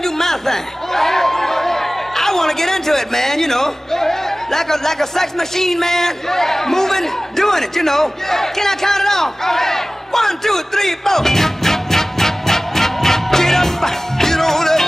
thing. I want to get into it, man, you know. Like a like a sex machine, man. Moving, doing it, you know. Can I count it off? One, two, three, four. Get up, Get on up,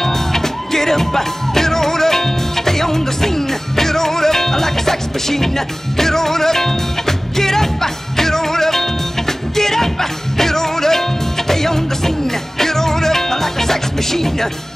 get up, get on up, stay on the scene. get on up, Like a sex machine. get on up, Get up, get on up, get up, get on up, stay on the scene. get on up, Like a sex machine.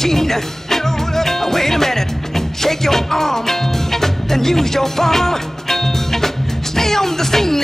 Machine. Wait a minute. Shake your arm, then use your palm. Stay on the scene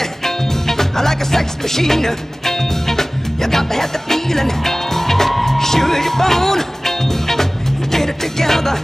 like a sex machine. You got to have the feeling. Sure as you're born. Get it together.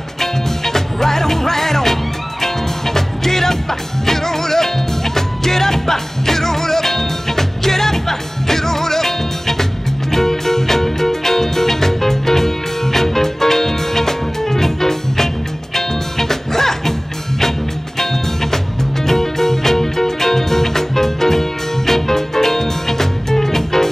Right on, right on. Get up, Get on up, get up, get on up, get up.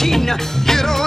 Machine. get on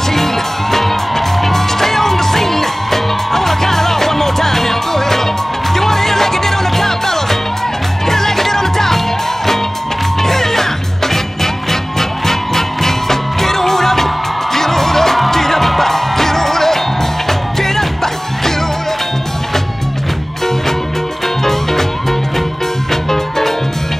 machine.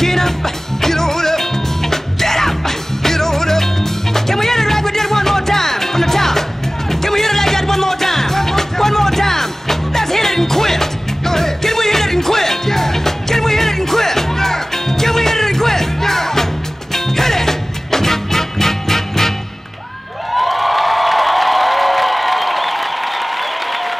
Get up.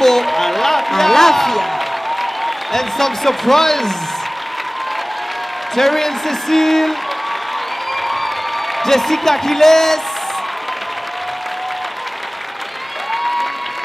Grupo Alafia. Alafia. And some surprise. Terry and Cecile. Jessica Quiles.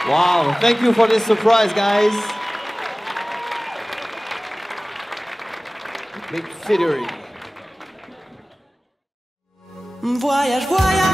Wow, thank you for this surprise, guys. Big Fiddery. Voyage, voyage.